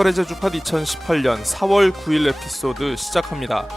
고칼의 제주팟 2018년 4월 9일 에피소드 시작합니다.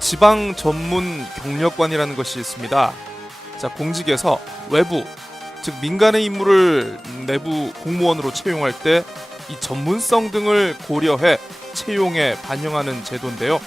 지방 전문 경력관이라는 것이 있습니다. 자, 공직에서 외부, 즉 민간의 인물을 내부 공무원으로 채용할 때 이 전문성 등을 고려해 채용에 반영하는 제도인데요.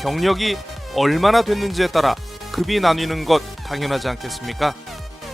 경력이 얼마나 됐는지에 따라 급이 나뉘는 것 당연하지 않겠습니까?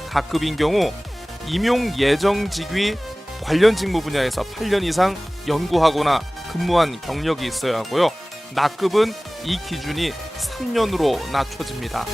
각 급인 경우 임용 예정 직위 관련 직무 분야에서 8년 이상 연구하거나 근무한 경력이 있어야 하고요. 낙급은 이 기준이 3년으로 낮춰집니다.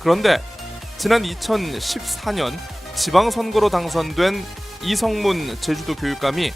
그런데 지난 2014년 지방선거로 당선된 이성문 제주도 교육감이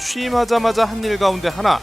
취임하자마자 한 일 가운데 하나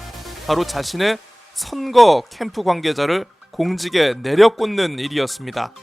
바로 자신의 선거 캠프 관계자를 공직에 내려꽂는 일이었습니다.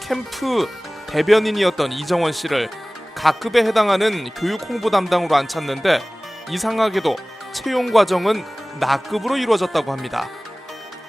캠프 대변인이었던 이정원 씨를 각급에 해당하는 교육 홍보 담당으로 앉혔는데 이상하게도 채용 과정은 나급으로 이루어졌다고 합니다.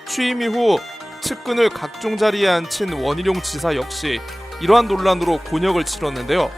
취임 이후 측근을 각종 자리에 앉힌 원희룡 지사 역시 이러한 논란으로 곤욕을 치렀는데요.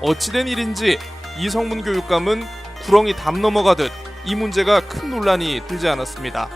어찌된 일인지 이성문 교육감은 구렁이 담 넘어가듯 이 문제가 큰 논란이 되지 않았습니다.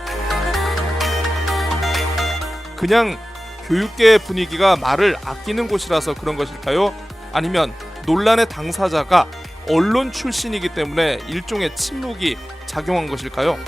그냥 교육계의 분위기가 말을 아끼는 곳이라서 그런 것일까요? 아니면 논란의 당사자가 언론 출신이기 때문에 일종의 침묵이 작용한 것일까요?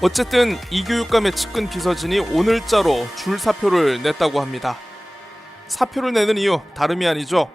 어쨌든 이 교육감의 측근 비서진이 오늘자로 줄 사표를 냈다고 합니다. 사표를 내는 이유 다름이 아니죠.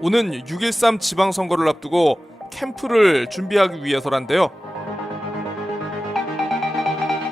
오는 6.13 지방선거를 앞두고 캠프를 준비하기 위해서란데요.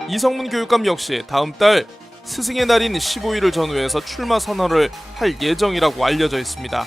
이성문 교육감 역시 다음 달 스승의 날인 15일을 전후해서 출마 선언을 할 예정이라고 알려져 있습니다.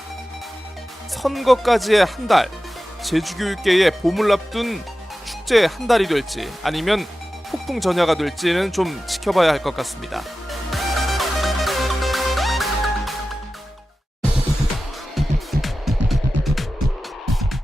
선거까지의 한 달, 제주교육계의 봄을 앞둔 축제의 한 달이 될지 아니면 폭풍 전야가 될지는 좀 지켜봐야 할 것 같습니다.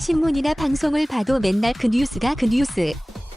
신문이나 방송을 봐도 맨날 그 뉴스가 그 뉴스.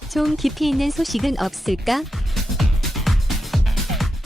좀 깊이 있는 소식은 없을까?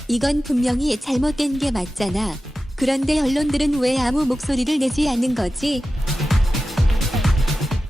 이건 분명히 잘못된 게 맞잖아. 그런데 언론들은 왜 아무 목소리를 내지 않는 거지?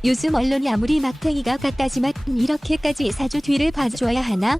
요즘 언론이 아무리 막탱이가 같다지만 이렇게까지 사주 뒤를 봐줘야 하나?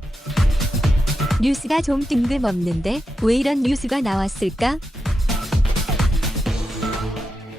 뉴스가 좀 뜬금없는데 왜 이런 뉴스가 나왔을까?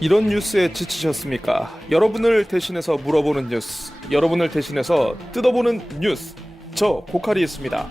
이런 뉴스에 지치셨습니까? 여러분을 대신해서 물어보는 뉴스, 여러분을 대신해서 뜯어보는 뉴스. 저 고칼이 있습니다.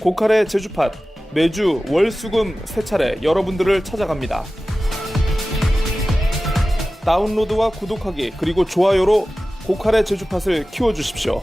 고칼의 제주팟 매주 월수금 세 차례 여러분들을 찾아갑니다. 다운로드와 구독하기 그리고 좋아요로 고칼의 제주팟을 키워주십시오.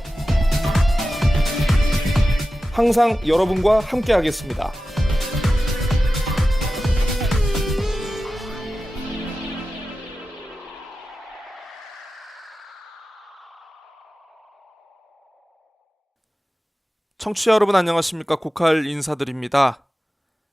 항상 여러분과 함께하겠습니다. 청취자 여러분 안녕하십니까 고칼 인사드립니다.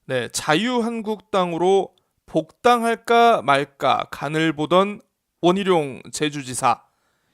네, 자유한국당으로 복당할까 말까 간을 보던 원희룡 제주지사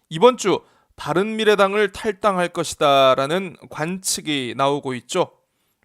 이번 주 바른미래당을 탈당할 것이다라는 관측이 나오고 있죠.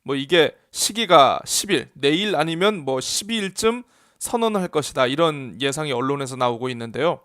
뭐 이게 시기가 10일, 내일 아니면 뭐 12일쯤 선언할 것이다 이런 예상이 언론에서 나오고 있는데요.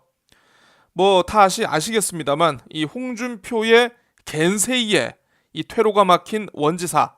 뭐 다 아시 아시겠습니다만 이 홍준표의 겐세이에 이 퇴로가 막힌 원지사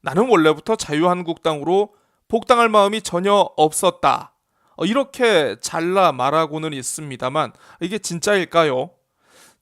나는 원래부터 자유한국당으로 복당할 마음이 전혀 없었다. 어, 이렇게 잘라 말하고는 있습니다만 이게 진짜일까요?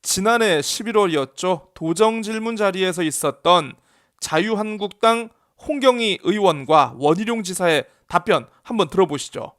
지난해 11월이었죠. 도정 질문 자리에서 있었던 자유한국당 홍경희 의원과 원희룡 지사의 답변 한번 들어보시죠.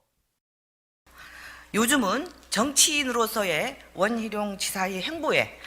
요즘은 정치인으로서의 원희룡 지사의 행보에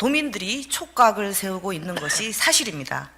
도민들이 촉각을 세우고 있는 것이 사실입니다.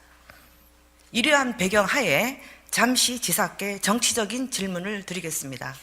이러한 배경 하에 잠시 지사께 정치적인 질문을 드리겠습니다.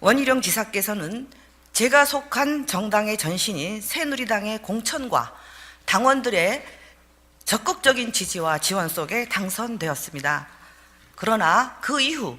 원희룡 지사께서는 제가 속한 정당의 전신인 새누리당의 공천과 당원들의 적극적인 지지와 지원 속에 당선되었습니다. 그러나 그 이후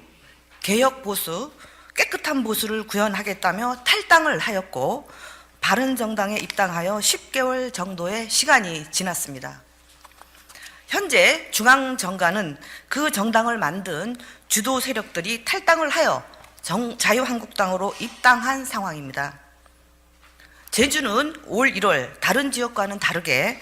개혁 보수, 깨끗한 보수를 구현하겠다며 탈당을 하였고 바른정당에 입당하여 10개월 정도의 시간이 지났습니다. 현재 중앙정가는 그 정당을 만든 주도 세력들이 탈당을 하여 정- 자유한국당으로 입당한 상황입니다. 제주는 올 1월 다른 지역과는 다르게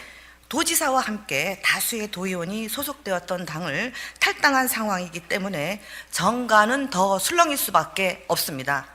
도지사와 함께 다수의 도의원이 소속되었던 당을 탈당한 상황이기 때문에 정가는 더 술렁일 수밖에 없습니다.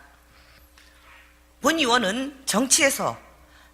본 의원은 정치에서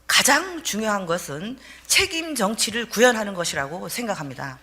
가장 중요한 것은 책임 정치를 구현하는 것이라고 생각합니다.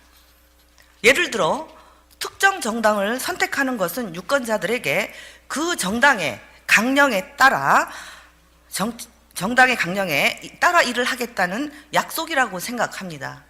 예를 들어 특정 정당을 선택하는 것은 유권자들에게 그 정당의 강령에 따라 정, 정당의 강령에 따라 일을 하겠다는 약속이라고 생각합니다.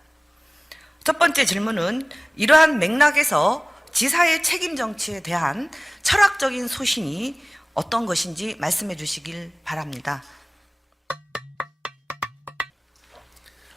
첫 번째 질문은 이러한 맥락에서 지사의 책임 정치에 대한 철학적인 소신이 어떤 것인지 말씀해 주시길 바랍니다.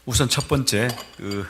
우선 첫 번째 그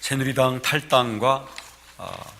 새누리당 탈당과 어,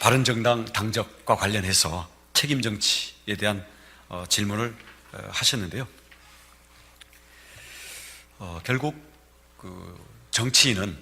바른정당 당적과 관련해서 책임 정치에 대한 어, 질문을 어, 하셨는데요. 어, 결국 그 정치인은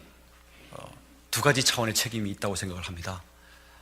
어, 두 가지 차원의 책임이 있다고 생각을 합니다.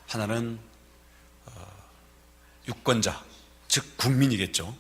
하나는 어, 유권자, 즉 국민이겠죠.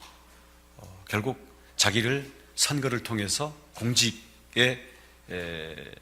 어, 결국 자기를 선거를 통해서 공직에 에,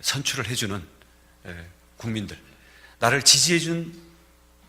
선출을 해주는 에, 국민들, 나를 지지해준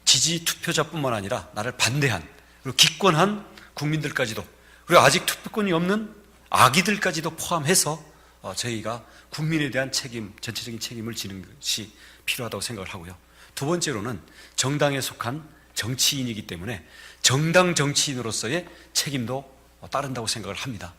지지 투표자뿐만 아니라 나를 반대한 그리고 기권한 국민들까지도 그리고 아직 투표권이 없는 아기들까지도 포함해서 어, 저희가 국민에 대한 책임, 전체적인 책임을 지는 것이 필요하다고 생각을 하고요. 두 번째로는 정당에 속한 정치인이기 때문에 정당 정치인으로서의 책임도 어, 따른다고 생각을 합니다.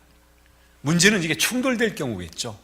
문제는 이게 충돌될 경우겠죠.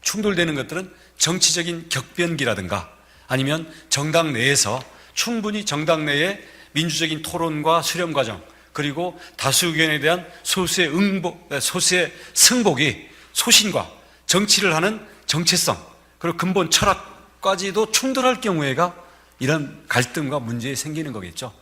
충돌되는 것들은 정치적인 격변기라든가 아니면 정당 내에서 충분히 정당 내에 민주적인 토론과 수렴 과정 그리고 다수 의견에 대한 소수의 응복, 소수의 승복이 소신과 정치를 하는 정체성 그리고 근본 철학까지도 충돌할 경우에가 이런 갈등과 문제에 생기는 거겠죠.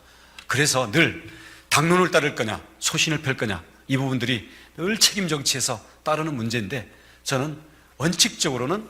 그래서 늘 당론을 따를 거냐, 소신을 펼 거냐 이 부분들이 늘 책임 정치에서 따르는 문제인데 저는 원칙적으로는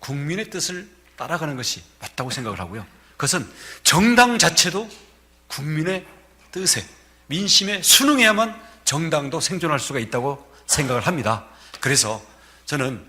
국민의 뜻을 따라가는 것이 맞다고 생각을 하고요. 그것은 정당 자체도 국민의 뜻에 민심에 순응해야만 정당도 생존할 수가 있다고 생각을 합니다. 그래서 저는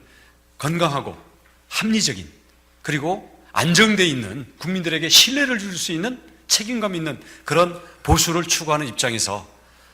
건강하고 합리적인 그리고 안정돼 있는 국민들에게 신뢰를 줄 수 있는 책임감 있는 그런 보수를 추구하는 입장에서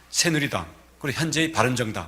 새누리당 그리고 현재의 바른정당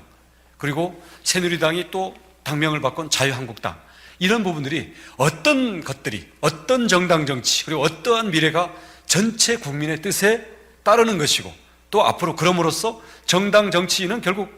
그리고 새누리당이 또 당명을 바꾼 자유한국당 이런 부분들이 어떤 것들이 어떤 정당 정치 그리고 어떠한 미래가 전체 국민의 뜻에 따르는 것이고 또 앞으로 그럼으로써 정당 정치인은 결국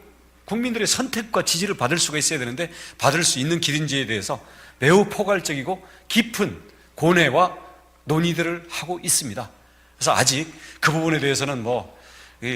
국민들의 선택과 지지를 받을 수가 있어야 되는데 받을 수 있는 길인지에 대해서 매우 포괄적이고 깊은 고뇌와 논의들을 하고 있습니다. 그래서 아직 그 부분에 대해서는 뭐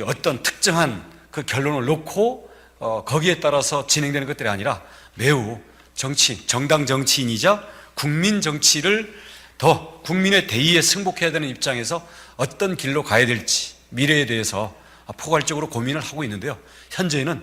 어떤 특정한 그 결론을 놓고 어 거기에 따라서 진행되는 것들이 아니라 매우 정치, 정당 정치인이자 국민 정치를 더 국민의 대의에 승복해야 되는 입장에서 어떤 길로 가야 될지 미래에 대해서 포괄적으로 고민을 하고 있는데요. 현재는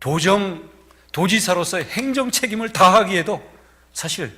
도정 도지사로서의 행정 책임을 다하기에도 사실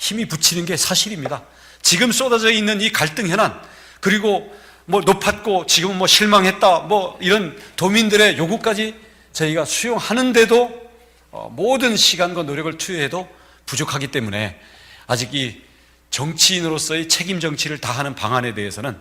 힘이 붙이는 게 사실입니다. 지금 쏟아져 있는 이 갈등 현안 그리고 뭐 높았고 지금 뭐 실망했다 뭐 이런 도민들의 요구까지 저희가 수용하는데도 어, 모든 시간과 노력을 투여해도 부족하기 때문에 아직 이 정치인으로서의 책임 정치를 다하는 방안에 대해서는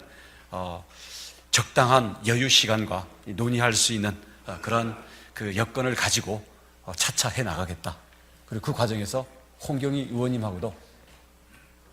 어, 적당한 여유 시간과 논의할 수 있는 어, 그런 그 여건을 가지고 어, 차차 해 나가겠다. 그리고 그 과정에서 홍경희 의원님하고도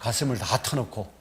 가슴을 다 터놓고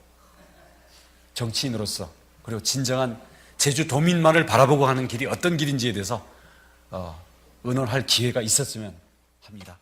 정치인으로서 그리고 진정한 제주 도민만을 바라보고 하는 길이 어떤 길인지에 대해서 어, 의논할 기회가 있었으면 합니다.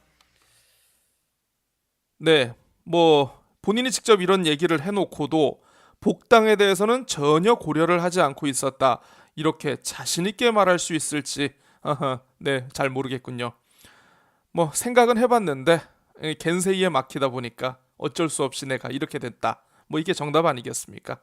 네, 뭐 본인이 직접 이런 얘기를 해놓고도 복당에 대해서는 전혀 고려를 하지 않고 있었다. 이렇게 자신 있게 말할 수 있을지, 아하, 네, 잘 모르겠군요. 뭐 생각은 해봤는데 에, 겐세이에 막히다 보니까 어쩔 수 없이 내가 이렇게 됐다. 뭐 이게 정답 아니겠습니까?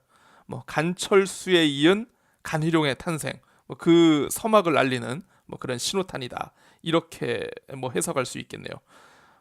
뭐 간철수에 이은 간희룡의 탄생, 뭐 그 서막을 알리는 뭐 그런 신호탄이다. 이렇게 뭐 해석할 수 있겠네요.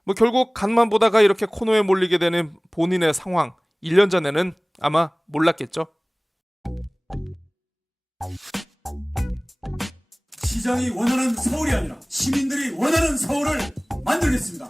뭐 결국 간만 보다가 이렇게 코너에 몰리게 되는 본인의 상황 1년 전에는 아마 몰랐겠죠. 시장이 원하는 서울이 아니라 시민들이 원하는 서울을 만들겠습니다.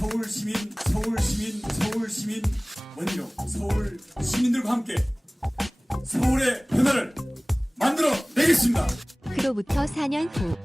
서울 시민, 서울 시민, 서울 시민, 원희룡, 서울 시민들과 함께 서울의 변화를 만들어 내겠습니다. 그로부터 4년 후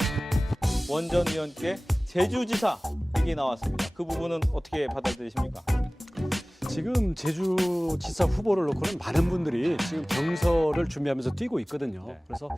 원전 의원께 제주지사 얘기 나왔습니다. 그 부분은 어떻게 받아들이십니까? 지금 제주지사 후보를 놓고는 많은 분들이 지금 경서를 준비하면서 뛰고 있거든요. 네. 그래서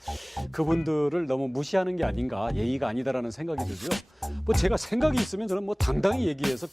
그분들을 너무 무시하는 게 아닌가, 예의가 아니다라는 생각이 들고요. 뭐 제가 생각이 있으면 저는 뭐 당당히 얘기해서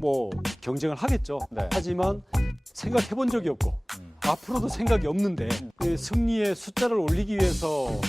뭐 경쟁을 하겠죠. 네. 하지만 생각해 본 적이 없고 음. 앞으로도 생각이 없는데 그 승리의 숫자를 올리기 위해서 어,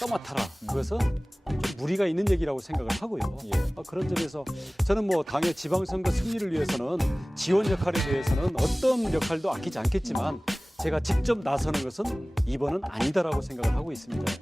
떠맡아라. 그것은 좀 무리가 있는 얘기라고 생각을 하고요. 예. 어, 그런 점에서 저는 뭐 당의 지방선거 승리를 위해서는 지원 역할에 대해서는 어떤 역할도 아끼지 않겠지만 제가 직접 나서는 것은 이번은 아니다라고 생각을 하고 있습니다.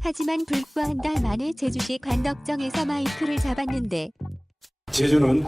하지만 불과 한 달 만에 제주시 관덕정에서 마이크를 잡았는데 제주는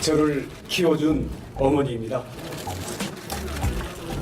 저를 키워준 어머니입니다.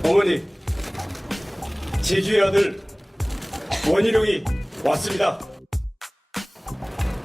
어머니, 제주의 아들 원희룡이 왔습니다.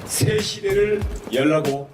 새 시대를 열라고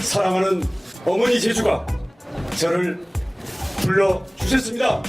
사랑하는 어머니 제주가 저를 불러 주셨습니다.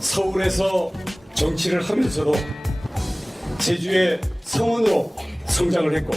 서울에서 정치를 하면서도 제주의 성원으로 성장을 했고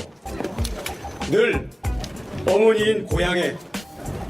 늘 어머니인 고향에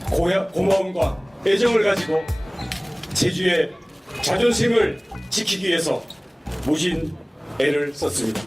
고야, 고마움과 애정을 가지고 제주의 자존심을 지키기 위해서 무신 애를 썼습니다.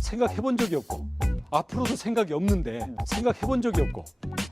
생각해 본 적이 없고 앞으로도 생각이 없는데 생각해 본 적이 없고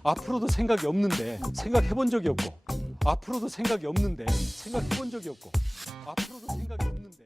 앞으로도 생각이 없는데 생각해 본 적이 없고 앞으로도 생각이 없는데 생각해 본 적이 없고 앞으로도 생각이 없는데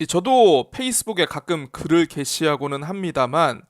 이 저도 페이스북에 가끔 글을 게시하고는 합니다만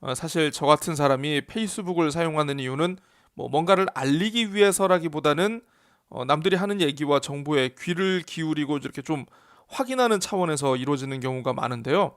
어, 사실 저 같은 사람이 페이스북을 사용하는 이유는 뭐 뭔가를 알리기 위해서라기보다는 어, 남들이 하는 얘기와 정보에 귀를 기울이고 이렇게 좀 확인하는 차원에서 이루어지는 경우가 많은데요.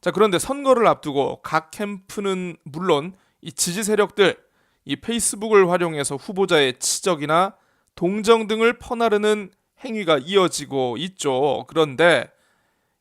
자 그런데 선거를 앞두고 각 캠프는 물론 이 지지 세력들 이 페이스북을 활용해서 후보자의 치적이나 동정 등을 퍼나르는 행위가 이어지고 있죠. 그런데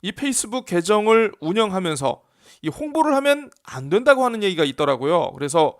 이 페이스북 계정을 운영하면서 이 홍보를 하면 안 된다고 하는 얘기가 있더라고요. 그래서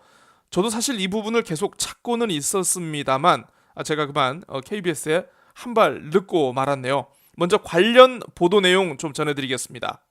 저도 사실 이 부분을 계속 찾고는 있었습니다만 아, 제가 그만 KBS에 한 발 늦고 말았네요. 먼저 관련 보도 내용 좀 전해드리겠습니다.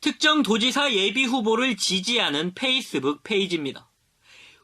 특정 도지사 예비 후보를 지지하는 페이스북 페이지입니다.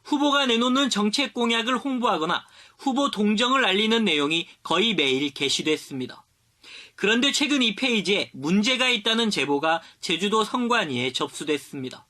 후보가 내놓는 정책 공약을 홍보하거나 후보 동정을 알리는 내용이 거의 매일 게시됐습니다. 그런데 최근 이 페이지에 문제가 있다는 제보가 제주도 성관위에 접수됐습니다.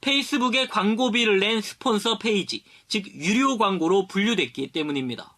페이스북에 광고비를 낸 스폰서 페이지, 즉 유료 광고로 분류됐기 때문입니다.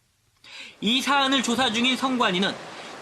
이 사안을 조사 중인 성관위는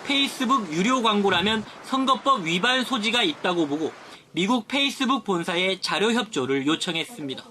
페이스북 유료 광고라면 선거법 위반 소지가 있다고 보고 미국 페이스북 본사에 자료 협조를 요청했습니다.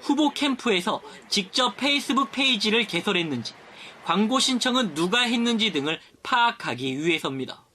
후보 캠프에서 직접 페이스북 페이지를 개설했는지, 광고 신청은 누가 했는지 등을 파악하기 위해서입니다.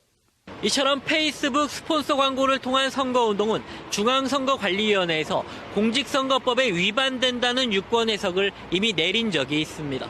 이처럼 페이스북 스폰서 광고를 통한 선거운동은 중앙선거관리위원회에서 공직선거법에 위반된다는 유권 해석을 이미 내린 적이 있습니다.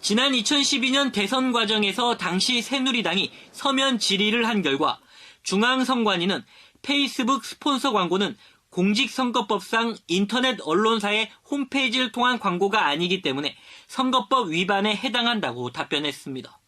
지난 2012년 대선 과정에서 당시 새누리당이 서면 질의를 한 결과 중앙선관위는 페이스북 스폰서 광고는 공직선거법상 인터넷 언론사의 홈페이지를 통한 광고가 아니기 때문에 선거법 위반에 해당한다고 답변했습니다.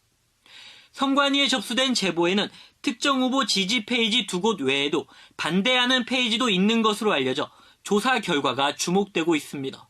선관위에 접수된 제보에는 특정 후보 지지 페이지 두 곳 외에도 반대하는 페이지도 있는 것으로 알려져 조사 결과가 주목되고 있습니다.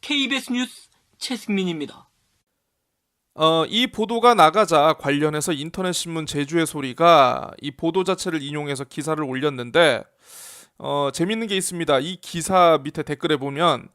KBS 뉴스 최승민입니다. 어, 이 보도가 나가자 관련해서 인터넷 신문 제주의 소리가 이 보도 자체를 인용해서 기사를 올렸는데 어, 재밌는 게 있습니다. 이 기사 밑에 댓글에 보면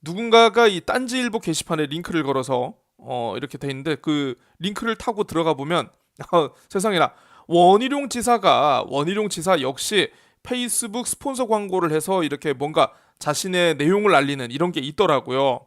누군가가 이 딴지일보 게시판에 링크를 걸어서 어, 이렇게 돼 있는데 그 링크를 타고 들어가 보면 어, 세상에나 원희룡 지사가 원희룡 지사 역시 페이스북 스폰서 광고를 해서 이렇게 뭔가 자신의 내용을 알리는 이런 게 있더라고요.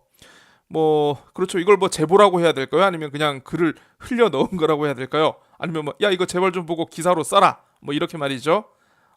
뭐 그렇죠. 이걸 뭐 제보라고 해야 될까요? 아니면 그냥 글을 흘려 넣은 거라고 해야 될까요? 아니면 뭐 야 이거 제발 좀 보고 기사로 써라. 뭐 이렇게 말이죠.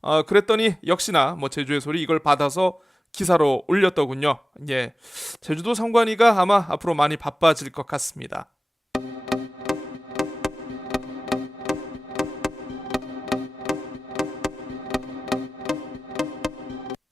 어, 그랬더니 역시나 뭐 제주의 소리 이걸 받아서 기사로 올렸더군요. 예. 제주도 성관이가 아마 앞으로 많이 바빠질 것 같습니다.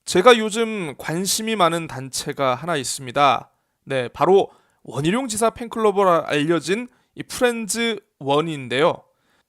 제가 요즘 관심이 많은 단체가 하나 있습니다. 네, 바로 원희룡 지사 팬클럽으로 알려진 이 프렌즈 원인데요.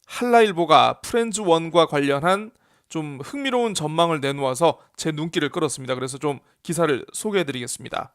한라일보가 프렌즈 원과 관련한 좀 흥미로운 전망을 내놓아서 제 눈길을 끌었습니다. 그래서 좀 기사를 소개해드리겠습니다.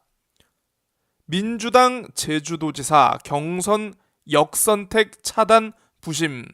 민주당 제주도지사 경선 역선택 차단 부심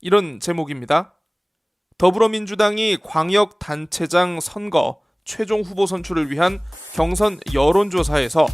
이런 제목입니다. 더불어민주당이 광역단체장 선거 최종 후보 선출을 위한 경선 여론조사에서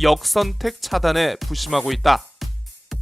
역선택 차단에 부심하고 있다.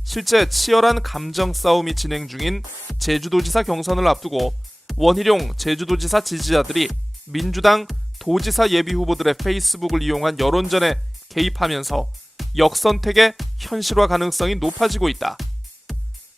실제 치열한 감정 싸움이 진행 중인 제주도지사 경선을 앞두고 원희룡 제주도지사 지지자들이 민주당 도지사 예비 후보들의 페이스북을 이용한 여론전에 개입하면서 역선택의 현실화 가능성이 높아지고 있다.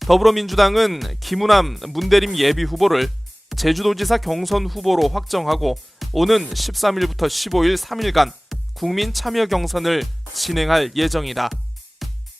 더불어민주당은 김우남 문대림 예비 후보를 제주도지사 경선 후보로 확정하고 오는 13일부터 15일 3일간 국민 참여 경선을 진행할 예정이다.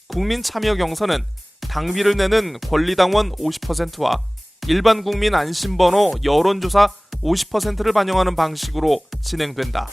국민 참여 경선은 당비를 내는 권리당원 50%와 일반 국민 안심번호 여론조사 50%를 반영하는 방식으로 진행된다.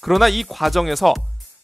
그러나 이 과정에서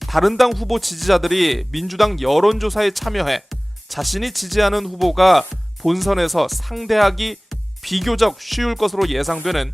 다른 당 후보 지지자들이 민주당 여론조사에 참여해 자신이 지지하는 후보가 본선에서 상대하기 비교적 쉬울 것으로 예상되는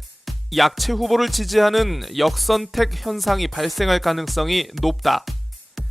약체 후보를 지지하는 역선택 현상이 발생할 가능성이 높다.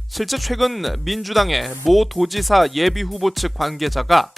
실제 최근 민주당의 모 도지사 예비 후보 측 관계자가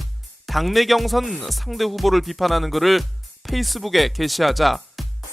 당내 경선 상대 후보를 비판하는 글을 페이스북에 게시하자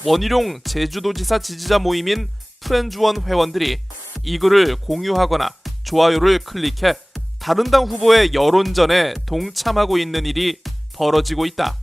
원희룡 제주도지사 지지자 모임인 프렌즈원 회원들이 이 글을 공유하거나 좋아요를 클릭해 다른 당 후보의 여론전에 동참하고 있는 일이 벌어지고 있다.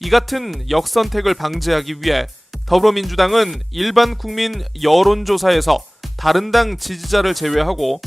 이 같은 역선택을 방지하기 위해 더불어민주당은 일반 국민 여론조사에서 다른 당 지지자를 제외하고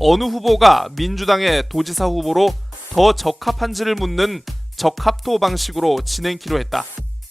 어느 후보가 민주당의 도지사 후보로 더 적합한지를 묻는 적합도 방식으로 진행키로 했다.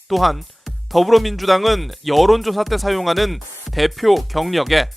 또한 더불어민주당은 여론조사 때 사용하는 대표 경력에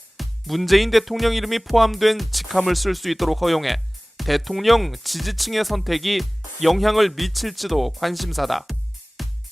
문재인 대통령 이름이 포함된 직함을 쓸 수 있도록 허용해 대통령 지지층의 선택이 영향을 미칠지도 관심사다.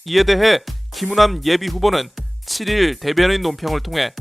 이에 대해 김우남 예비 후보는 7일 대변인 논평을 통해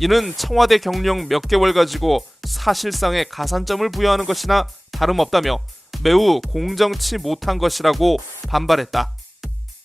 이는 청와대 경력 몇 개월 가지고 사실상의 가산점을 부여하는 것이나 다름없다며 매우 공정치 못한 것이라고 반발했다.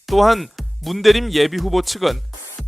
또한 문대림 예비 후보 측은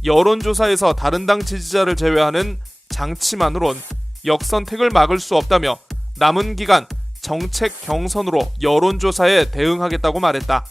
여론조사에서 다른 당 지지자를 제외하는 장치만으론 역선택을 막을 수 없다며 남은 기간 정책 경선으로 여론조사에 대응하겠다고 말했다.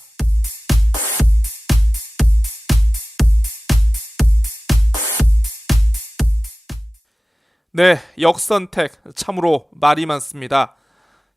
네, 역선택 참으로 말이 많습니다.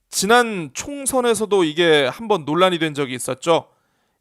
지난 총선에서도 이게 한번 논란이 된 적이 있었죠.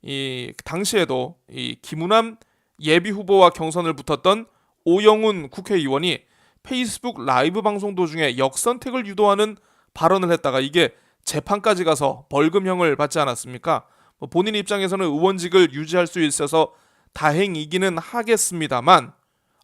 이 당시에도 이 김우남 예비 후보와 경선을 붙었던 오영훈 국회의원이 페이스북 라이브 방송 도중에 역선택을 유도하는 발언을 했다가 이게 재판까지 가서 벌금형을 받지 않았습니까? 뭐 본인 입장에서는 의원직을 유지할 수 있어서 다행이기는 하겠습니다만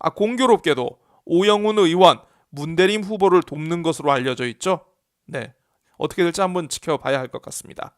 아 공교롭게도 오영훈 의원 문대림 후보를 돕는 것으로 알려져 있죠. 네. 어떻게 될지 한번 지켜봐야 할 것 같습니다.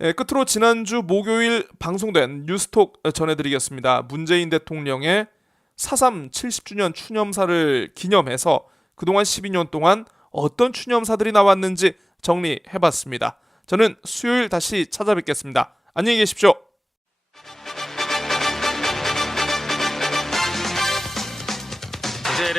예, 끝으로 지난주 목요일 방송된 뉴스톡 전해드리겠습니다. 문재인 대통령의 4.3 70주년 추념사를 기념해서 그동안 12년 동안 어떤 추념사들이 나왔는지 정리해봤습니다. 저는 수요일 다시 찾아뵙겠습니다. 안녕히 계십시오.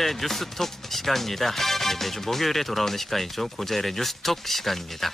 고재일의 뉴스톡 시간입니다. 네, 매주 목요일에 돌아오는 시간이죠. 고재일의 뉴스톡 시간입니다.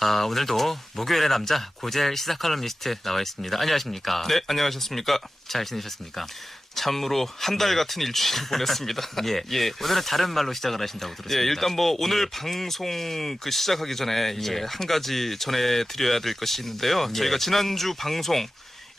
아, 오늘도 목요일의 남자 고재일 시사 칼럼니스트 나와 있습니다. 안녕하십니까? 네, 안녕하셨습니까? 잘 지내셨습니까? 참으로 한 달 같은 일주일을 보냈습니다. 예. 예. 오늘은 다른 말로 시작을 하신다고 들었습니다. 예, 일단 뭐 오늘 예. 방송 그 시작하기 전에 이제 예. 한 가지 전해 드려야 될 것이 있는데요. 예. 저희가 지난주 방송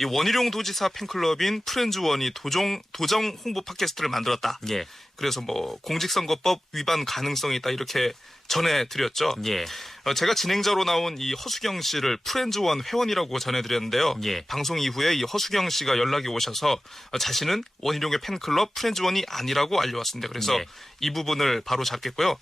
이 원희룡 도지사 팬클럽인 프렌즈원이 도정 도정 홍보 팟캐스트를 만들었다. 예. 그래서 뭐 공직선거법 위반 가능성이 있다 이렇게 전해드렸죠. 예. 어, 제가 진행자로 나온 이 허수경 씨를 프렌즈원 회원이라고 전해드렸는데요. 예. 방송 이후에 이 허수경 씨가 연락이 오셔서 어, 자신은 원희룡의 팬클럽 프렌즈원이 아니라고 알려왔습니다. 그래서 예. 이 부분을 바로 잡겠고요.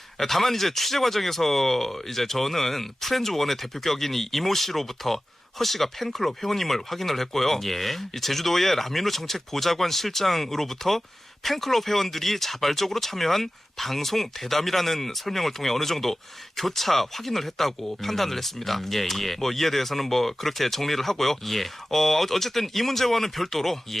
에, 다만 이제 취재 과정에서 이제 저는 프렌즈원의 대표격인 이 이모 씨로부터 허 씨가 팬클럽 회원임을 확인을 했고요. 예. 이 제주도의 라민우 정책 보좌관 실장으로부터 팬클럽 회원들이 자발적으로 참여한 방송 대담이라는 설명을 통해 어느 정도 교차 확인을 했다고 판단을 했습니다. 음, 예, 예. 뭐 이에 대해서는 뭐 그렇게 정리를 하고요. 예. 어 어쨌든 이 문제와는 별도로 예.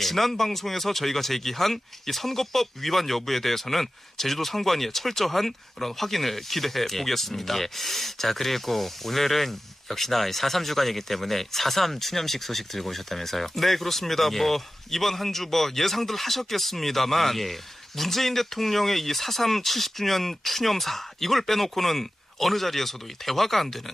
지난 방송에서 저희가 제기한 이 선거법 위반 여부에 대해서는 제주도 상관위의 철저한 그런 확인을 기대해 예. 보겠습니다. 음, 예. 자, 그리고 오늘은 역시나 4.3 주간이기 때문에 4.3 추념식 소식 들고 오셨다면서요. 네 그렇습니다. 예. 뭐 이번 한 주 뭐 예상들 하셨겠습니다만 예. 문재인 대통령의 이 4.3 70주년 추념사 이걸 빼놓고는 어느 자리에서도 이 대화가 안 되는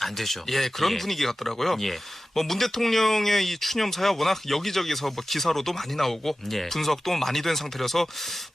안 되죠. 예 그런 예. 분위기 같더라고요. 예. 뭐문 대통령의 이 추념 사야 워낙 여기저기서 뭐 기사로도 많이 나오고 예. 분석도 많이 된 상태라서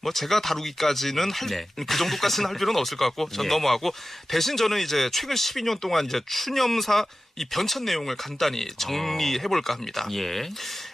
뭐 제가 다루기까지는 할그 네. 정도까지는 할 필요는 없을 것 같고 전 예. 넘어가고 대신 저는 이제 최근 12년 동안 이제 추념사 이 변천 내용을 간단히 정리해 볼까 합니다. 예.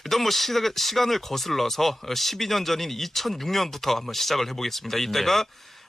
일단 뭐 시, 시간을 거슬러서 12년 전인 2006년부터 한번 시작을 해보겠습니다. 이때가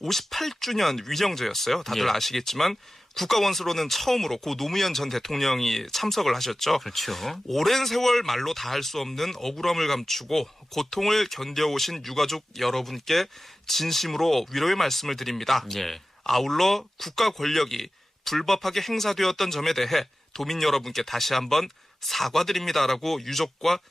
58주년 위정제였어요. 다들 예. 아시겠지만 국가 원수로는 처음으로 고 노무현 전 대통령이 참석을 하셨죠. 그렇죠. 오랜 세월 말로 다 할 수 없는 억울함을 감추고 고통을 견뎌오신 유가족 여러분께 진심으로 위로의 말씀을 드립니다. 예. 아울러 국가 권력이 불법하게 행사되었던 점에 대해 도민 여러분께 다시 한번 사과드립니다라고 유족과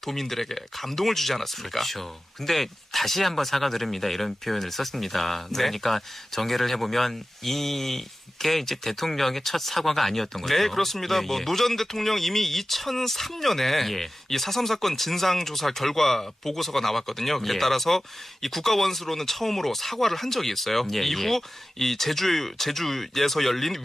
도민들에게 감동을 주지 않았습니까? 그렇죠. 근데 다시 한번 사과드립니다. 이런 표현을 썼습니다. 네. 그러니까 전개를 해보면 이게 이제 대통령의 첫 사과가 아니었던 거죠. 네, 그렇습니다. 예, 뭐 예. 노전 대통령 이미 2003년에 예. 이 사삼 사건 진상 조사 결과 보고서가 나왔거든요. 그에 예. 따라서 이 국가 원수로는 처음으로 사과를 한 적이 있어요. 예, 이후 이 제주 제주에서 열린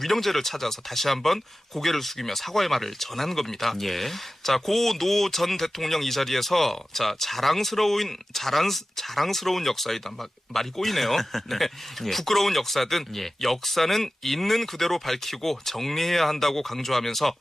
위령제를 찾아서 다시 한번 고개를 숙이며 사과의 말을 전한 겁니다. 예. 자, 고 노 전 대통령 이 자리에서 자 자랑스러운 자랑 자랑스러운 역사이다. 막 말이 꼬이네요. 네. 예. 부끄러운 역사든 예. 역사는 있는 그대로 밝히고 정리해야 한다고 강조하면서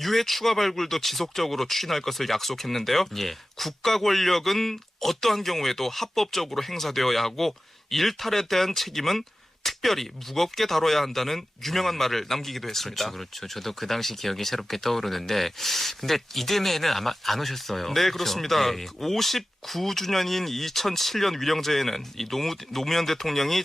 유해 추가 발굴도 지속적으로 추진할 것을 약속했는데요. 예. 국가 권력은 어떠한 경우에도 합법적으로 행사되어야 하고 일탈에 대한 책임은 특별히 무겁게 다뤄야 한다는 유명한 말을 남기기도 했습니다. 그렇죠, 그렇죠. 저도 그 당시 기억이 새롭게 떠오르는데, 근데 이듬해는 아마 안 오셨어요. 네, 그렇죠? 그렇습니다. 예, 예. 59주년인 2007년 위령제에는 이 노무, 노무현 대통령이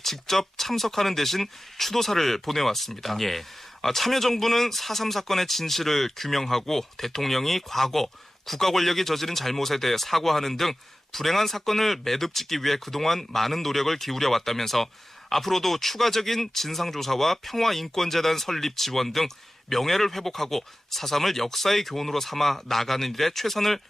직접 참석하는 대신 추도사를 보내왔습니다. 예. 아, 참여정부는 4.3 사건의 진실을 규명하고 대통령이 과거 국가 권력이 저지른 잘못에 대해 사과하는 등 불행한 사건을 매듭짓기 위해 그동안 많은 노력을 기울여 왔다면서 앞으로도 추가적인 진상조사와 평화인권재단 설립 지원 등 명예를 회복하고 4.3을 역사의 교훈으로 삼아 나가는 일에 최선을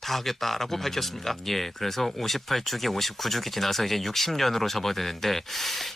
다하겠다라고 밝혔습니다. 예, 그래서 58주기, 59주기 지나서 이제 60년으로 접어드는데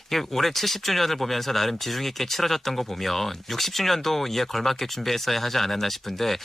이게 올해 70주년을 보면서 나름 비중 있게 치러졌던 거 보면 60주년도 이에 걸맞게 준비했어야 하지 않았나 싶은데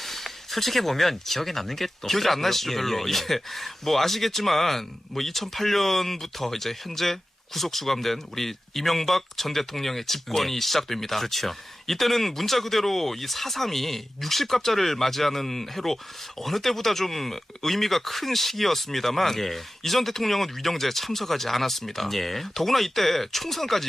솔직히 보면 기억에 남는 게 없더라고요. 기억이 안 나시죠, 예, 별로. 예, 예. 예. 뭐 아시겠지만 뭐 2008년부터 이제 현재 구속 수감된 우리 이명박 전 대통령의 집권이 예. 시작됩니다. 그렇죠. 이때는 문자 그대로 이 4.3이 60갑자를 맞이하는 해로 어느 때보다 좀 의미가 큰 시기였습니다만 예. 이전 대통령은 위령제에 참석하지 않았습니다. 예. 더구나 이때 총선까지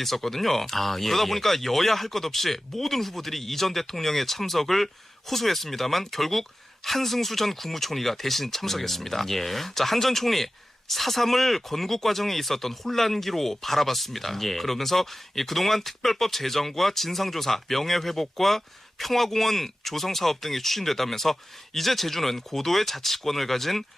있었거든요. 아, 예, 그러다 예. 보니까 여야 할 것 없이 모든 후보들이 이전 대통령의 참석을 호소했습니다만 결국 한승수 전 국무총리가 대신 참석했습니다. 예. 자, 한 전 총리 4.3을 건국 과정에 있었던 혼란기로 바라봤습니다. 예. 그러면서 이 그동안 특별법 제정과 진상조사, 명예회복과 평화공원 조성 사업 등이 추진되다면서 이제 제주는 고도의 자치권을 가진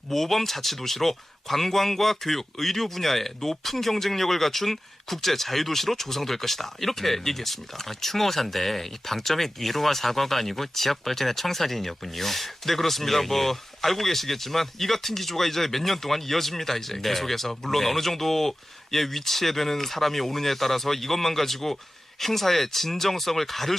모범 자치도시로 관광과 교육, 의료 분야에 높은 경쟁력을 갖춘 국제 자유도시로 조성될 것이다. 이렇게 음. 얘기했습니다. 아, 추모사인데 이 방점이 위로와 사과가 아니고 지역 발전의 청사진이었군요. 네 그렇습니다. 예, 뭐 알고 계시겠지만 이 같은 기조가 이제 몇 년 동안 이어집니다. 이제 네. 계속해서 물론 네. 어느 정도의 위치에 되는 사람이 오느냐에 따라서 이것만 가지고 행사의 진정성을 가를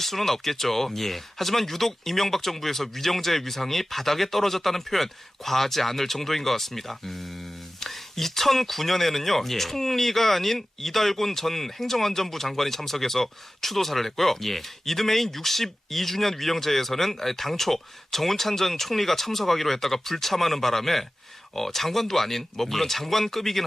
수는 없겠죠. 예. 하지만 유독 이명박 정부에서 위령제의 위상이 바닥에 떨어졌다는 표현 과하지 않을 정도인 것 같습니다. 음, 2009년에는요 예. 총리가 아닌 이달곤 전 행정안전부 장관이 참석해서 추도사를 했고요. 예. 이듬해인 62주년 위령제에서는 당초 정운찬 전 총리가 참석하기로 했다가 불참하는 바람에 어, 장관도 아닌 뭐 물론 예. 장관급이긴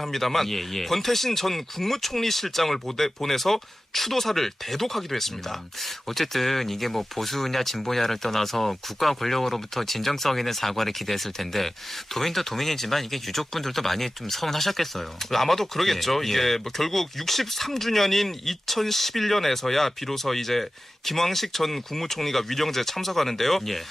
합니다만 예, 예. 권태신 전 국무총리 실장을 보내, 보내서 추도사를 대독하기도 했습니다. 음, 어쨌든 이게 뭐 보수냐 진보냐를 떠나서 국가 권력으로부터 진정성 있는 사과를 기대했을 텐데 도민도 도민이지만 이게 유족분들도 많이 좀 서운하셨겠어요. 아마도 그러겠죠. 예, 이게 뭐 결국 63주년인 2011년에서야 비로소 이제 김황식 전 국무총리가 위령제 참석하는데요. 예.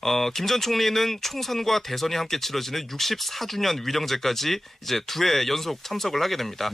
어, 김 전 총리는 총선과 대선이 함께 치러지는 64주년 위령제까지 이제 두 해 연속 참석을 하게 됩니다.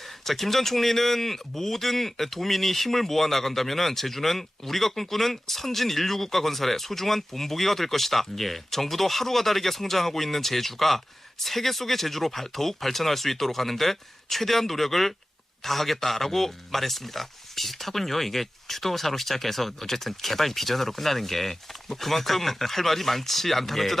예. 자, 김 전 총리는 모든 도민이 힘을 모아 나간다면은 제주는 우리가 꿈꾸는 선진 인류 국가 건설의 소중한 본보기가 될 것이다. 예. 정부도 하루가 다르게 성장하고 있는 제주가 세계 속의 제주로 발- 더욱 발전할 수 있도록 하는데 최대한 노력을 다하겠다라고 음. 말했습니다. 비슷하군요. 이게 추도사로 시작해서 어쨌든 개발 비전으로 끝나는 게 뭐 그만큼 할 말이 많지 않다는 뜻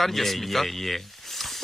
아니겠습니까? 예, 예, 예.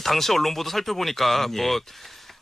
당시 언론 보도 살펴보니까 예. 뭐,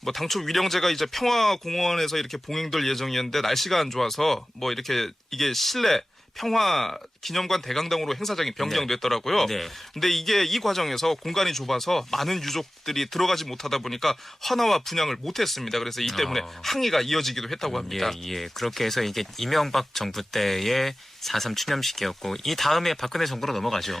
뭐 당초 위령제가 이제 평화공원에서 이렇게 봉행될 예정이었는데 날씨가 안 좋아서 뭐 이렇게 이게 실내 평화 기념관 대강당으로 행사장이 변경됐더라고요. 네. 근데 이게 이 과정에서 공간이 좁아서 많은 유족들이 들어가지 못하다 보니까 헌화와 분양을 못했습니다. 그래서 이 때문에 어. 항의가 이어지기도 했다고 합니다. 예, 예. 그렇게 해서 이게 이명박 정부 때의 4.3 추념식이었고 이 다음에 박근혜 정부로 넘어가죠.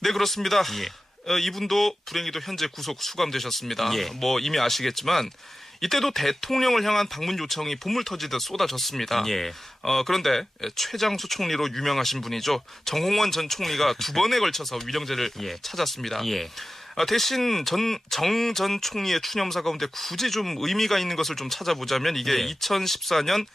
네 그렇습니다. 예. 어, 이분도 불행히도 현재 구속 수감되셨습니다. 예. 뭐 이미 아시겠지만 이때도 대통령을 향한 방문 요청이 보물 터지듯 쏟아졌습니다. 예. 어, 그런데 최장수 총리로 유명하신 분이죠. 정홍원 전 총리가 두 번에 걸쳐서 위령제를 예. 찾았습니다. 예. 아, 대신 전, 정 전 총리의 추념사 가운데 굳이 좀 의미가 있는 것을 좀 찾아보자면 이게 예. 2014년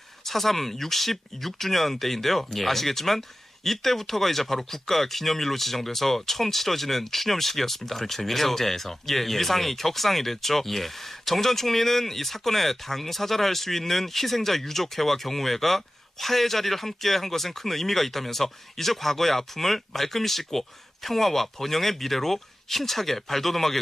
4.3 66주년 때인데요. 예. 아시겠지만 이때부터가 이제 바로 국가 기념일로 지정돼서 처음 치러지는 추념식이었습니다. 그렇죠. 위령제에서. 예, 위상이 격상이 됐죠. 예. 정전 총리는 이 사건의 당사자를 할 수 있는 희생자 유족회와 경우회가 화해 자리를 함께 한 것은 큰 의미가 있다면서 이제 과거의 아픔을 말끔히 씻고 평화와 번영의 미래로 힘차게 발돋움하게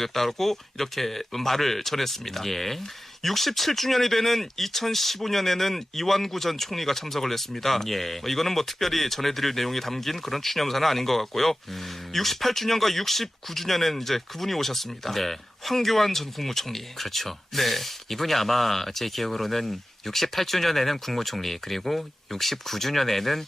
됐다고 이렇게 말을 전했습니다. 예. 67주년이 되는 2015년에는 이완구 전 총리가 참석을 했습니다. 예. 뭐 이거는 뭐 특별히 전해드릴 내용이 담긴 그런 추념사는 아닌 것 같고요. 음, 68주년과 69주년에는 이제 그분이 오셨습니다. 네. 황교안 전 국무총리. 그렇죠. 네. 이분이 아마 제 기억으로는 68주년에는 국무총리 그리고 69주년에는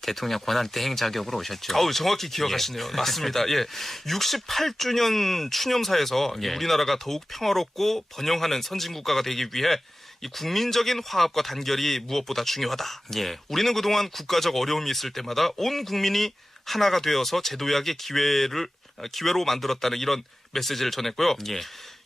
대통령 권한대행 자격으로 오셨죠. 아우 정확히 기억하시네요. 맞습니다. 예. 68주년 추념사에서 이 예. 우리나라가 더욱 평화롭고 번영하는 선진 국가가 되기 위해 이 국민적인 화합과 단결이 무엇보다 중요하다. 예. 우리는 그동안 국가적 어려움이 있을 때마다 온 국민이 하나가 되어서 제도약의 기회를 아, 기회로 만들었다는 이런 메시지를 전했고요. 예.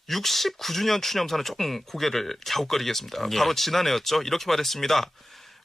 69주년 추념사는 조금 고개를 갸웃거리겠습니다. 예. 바로 지난해였죠. 이렇게 말했습니다.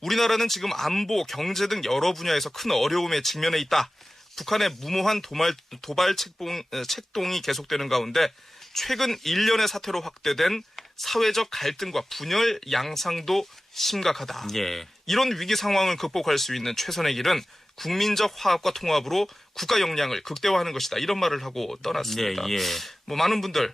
우리나라는 지금 안보, 경제 등 여러 분야에서 큰 어려움에 직면해 있다. 북한의 무모한 도말, 도발 책봉, 에, 책동이 계속되는 가운데 최근 1년의 사태로 확대된 사회적 갈등과 분열 양상도 심각하다. 예. 이런 위기 상황을 극복할 수 있는 최선의 길은 국민적 화합과 통합으로 국가 역량을 극대화하는 것이다. 이런 말을 하고 떠났습니다. 예, 예. 뭐 많은 분들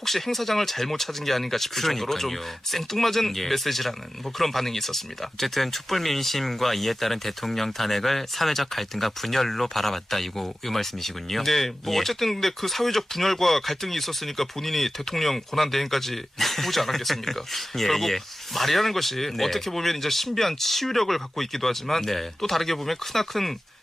혹시 행사장을 잘못 찾은 게 아닌가 싶을 정도로 좀 그러니까요. 생뚱맞은 예. 메시지라는 뭐 그런 반응이 있었습니다. 어쨌든 촛불 민심과 이에 따른 대통령 탄핵을 사회적 갈등과 분열로 바라봤다 이거 이 말씀이시군요. 네, 뭐 예. 어쨌든 근데 그 사회적 분열과 갈등이 있었으니까 본인이 대통령 권한 대행까지 해보지 않았겠습니까? 예, 결국 예. 말이라는 것이 네. 어떻게 보면 이제 신비한 치유력을 갖고 있기도 하지만 네. 또 다르게 보면 크나큰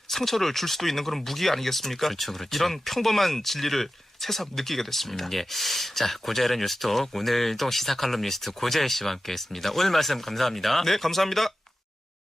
상처를 줄 수도 있는 그런 무기 아니겠습니까? 그렇죠, 그렇죠. 이런 평범한 진리를 새삼 느끼게 됐습니다. 음, 예. 자, 고재일의 뉴스톡 오늘도 시사 칼럼니스트 고재일 씨와 함께했습니다. 오늘 말씀 감사합니다. 네, 감사합니다.